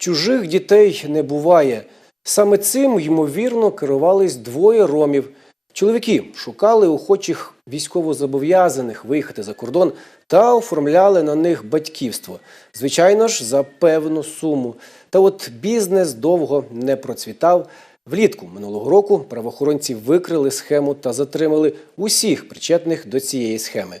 Чужих дітей не буває. Саме цим, ймовірно, керувались двоє ромів. Чоловіки шукали охочих військовозобов'язаних виїхати за кордон та оформляли на них батьківство. Звичайно ж, за певну суму. Та от бізнес довго не процвітав. Влітку минулого року правоохоронці викрили схему та затримали усіх причетних до цієї схеми.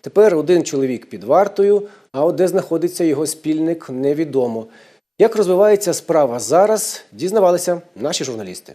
Тепер один чоловік під вартою, а от де знаходиться його спільник, невідомо. Як розвивається справа зараз, дізнавалися наші журналісти.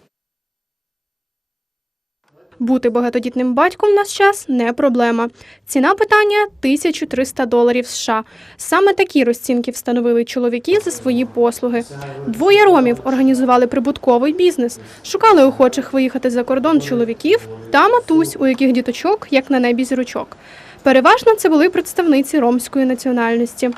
Бути багатодітним батьком в наш час не проблема. Ціна питання 1300 доларів США. Саме такі розцінки встановили чоловіки за свої послуги. Двоє ромів організували прибутковий бізнес, шукали охочих виїхати за кордон чоловіків та матусь, у яких діточок, як на небі зірочок. Переважно це були представниці ромської національності.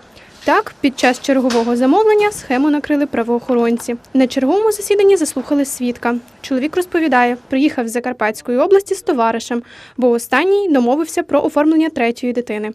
Так, під час чергового замовлення схему накрили правоохоронці. На черговому засіданні заслухали свідка. Чоловік розповідає, приїхав з Закарпатської області з товаришем, бо останній домовився про оформлення третьої дитини.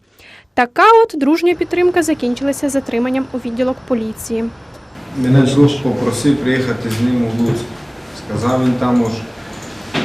Така от дружня підтримка закінчилася затриманням у відділок поліції. Мене друг попросив приїхати з ним у Луцьк. Сказав він там уж е,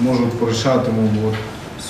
можуть порішати от,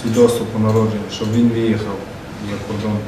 свідоцтво по народженню, щоб він виїхав за кордон.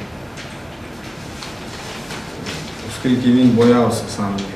Оскільки він боявся сам їхати.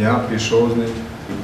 Я пішов з ним.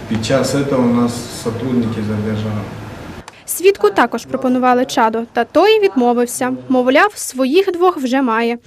Під час цього нас сотрудники задержали. Свідку також пропонували чадо, та той відмовився. Мовляв, своїх двох вже має.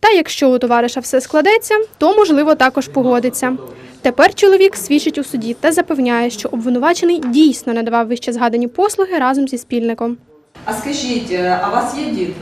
Та якщо у товариша все складеться, то можливо також погодиться. Тепер чоловік свідчить у суді та запевняє, що обвинувачений дійсно надавав вище згадані послуги разом зі спільником. А скажіть, е, а у вас є діти?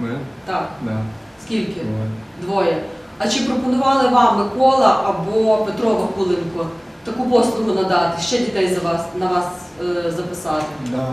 Ми? Так. Да. Скільки? Двоє. Двоє. А чи пропонували вам Микола або Петро Вакуленко таку послугу надати, ще дітей за вас, на вас е, записати? Да.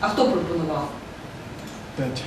А хто пропонував? П'ять.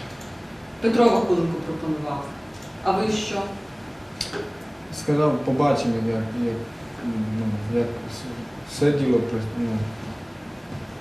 Петро Вакуленко пропонував. А ви що? Сказав, побачимо, як, як, ну, як все діло ну,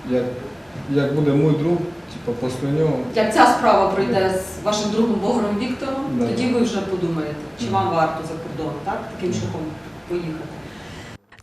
як, як буде мій друг, типу, після нього. Як ця справа пройде з вашим другом Богором Віктором, Да. тоді ви вже подумаєте, чи Да. вам варто за кордон, так? Таким шляхом поїхати.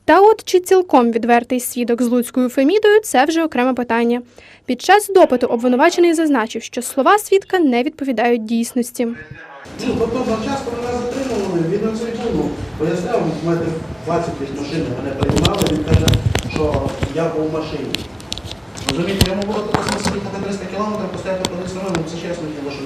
Та от чи цілком відвертий свідок з Луцькою Фемідою це вже окреме питання. Під час допиту обвинувачений зазначив, що слова свідка не відповідають дійсності. Ну, тобто на час, коли нас затримували, він на цей був. Поясняв, в мене 20 десь машини мене приймали, він каже, що я був в машині. Розумієте, смисл їхати 300 кілометрів, постояти перед самим, це чесно діло, що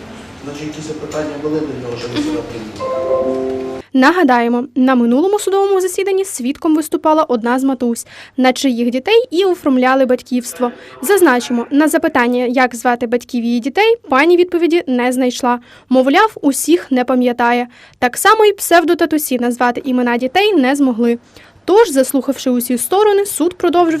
значить якісь питання були до нього, що він сюди приїхав. Нагадаємо, на минулому судовому засіданні свідком виступала одна з матусь, на чиїх дітей і оформляли батьківство. Зазначимо, на запитання, як звати батьків її дітей, пані відповіді не знайшла. Мовляв, усіх не пам'ятає. Так само й псевдотатусі назвати імена дітей не змогли. Тож, заслухавши усі сторони, суд продовжив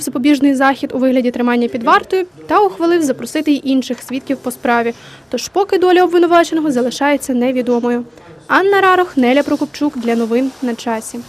запобіжний захід у вигляді тримання під вартою та ухвалив запросити й інших свідків по справі. Тож поки доля обвинуваченого залишається невідомою. Анна Рарох, Неля Прокопчук для новин на часі.